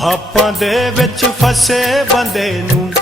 ਆਪਾਂ ਦੇ ਵਿੱਚ ਫਸੇ ਬੰਦੇ ਨੂੰ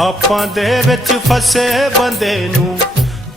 ਆਪਾਂ ਦੇ ਵਿੱਚ ਫਸੇ ਬੰਦੇ ਨੂੰ,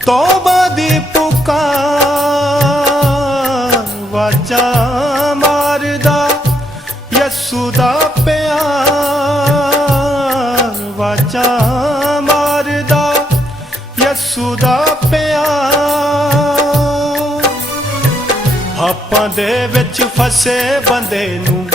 ਤੋਬਾ ਦੀ ਪੁਕਾਰ ਵਾਜਾ ਮਾਰਦਾ, ਯਸੂ ਦਾ ਪਿਆਰ ਵਾਜਾ ਮਾਰਦਾ, ਯਸੂ ਦਾ ਪਿਆਰ। ਆਪਾਂ ਦੇ ਵਿੱਚ ਫਸੇ ਬੰਦੇ ਨੂੰ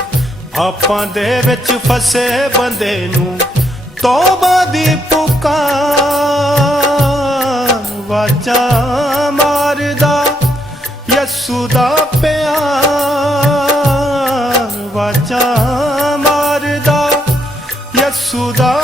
ਆਪਾਂ ਦੇ ਵਿੱਚ ਫਸੇ ਬੰਦੇ ਨੂੰ ਤੋਬਾ ਦੀ ਪੁਕਾਰ ਵਾਜਾ ਮਾਰਦਾ ਯਸੂ ਦਾ ਪਿਆਰ, ਵਾਜਾ ਮਾਰਦਾ ਯਸੂ ਦਾ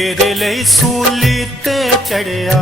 ਤੇਰੇ ਲਈ ਸੂਲੀ ਤੇ ਚੜਿਆ,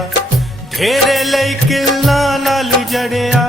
ਤੇਰੇ ਲਈ ਕਿੱਲਾ ਨਾਲ ਜੜਿਆ।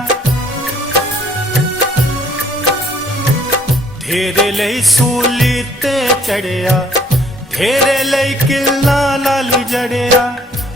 ਤੇਰੇ ਲਈ ਸੂਲੀ ਤੇ ਚੜਿਆ, ਤੇਰੇ ਲਈ ਕਿੱਲਾ ਨਾਲ ਜੜਿਆ।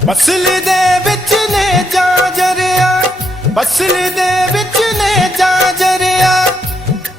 ਬਸਲ ਦੇ ਵਿੱਚ ਨੇ ਜਾ ਜਰਿਆ, ਬਸਲ ਦੇ ਵਿੱਚ ਨੇ ਜਾ ਜਰਿਆ।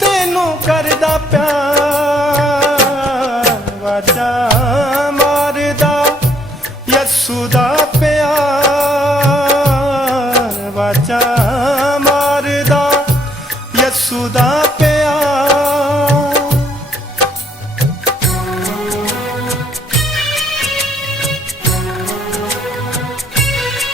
ਤੈਨੂੰ ਕਰਦਾ ਪਿਆਰ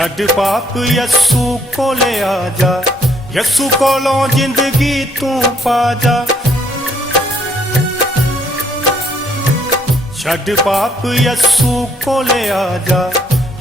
ਛੱਡ ਪਾਪ ਯਸੂ ਕੋਲੇ ਆ ਜਾ। ਯਸੂ ਕੋਲੋਂ ਜ਼ਿੰਦਗੀ ਤੂੰ ਪਾ ਜਾ। ਛੱਡ ਪਾਪ ਯਸੂ ਕੋਲੇ ਆ ਜਾ।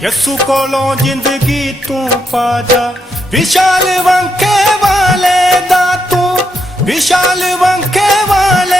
ਯਸੂ ਕੋਲੋਂ ਜ਼ਿੰਦਗੀ ਤੂੰ ਪਾ ਜਾ। ਵਿਸ਼ਾਲ ਵੰਕੇ ਵਾਲੇ ਦਾ ਤੂੰ। ਵਿਸ਼ਾਲ ਵੰਕੇ ਵਾਲੇ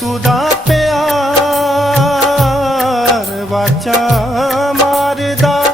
ਯਸੂ ਦਾ ਪਿਆਰ ਵਾਜਾ ਮਾਰਦਾ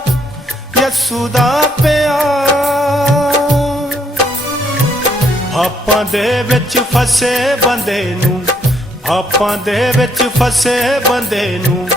ਯਸੂ ਦਾ ਪਿਆਰ। ਆਪਾਂ ਦੇ ਵਿੱਚ ਫਸੇ ਬੰਦੇ ਨੂੰ ਆਪਾਂ ਦੇ ਵਿੱਚ ਫਸੇ ਬੰਦੇ ਨੂੰ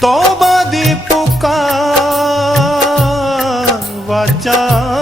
ਤੋਬਾ ਦੀ ਪੁਕਾਰ, ਵਾਚਾ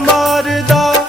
ਮਾਰਦਾ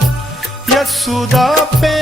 ਯਸੂ ਦਾ ਪੇ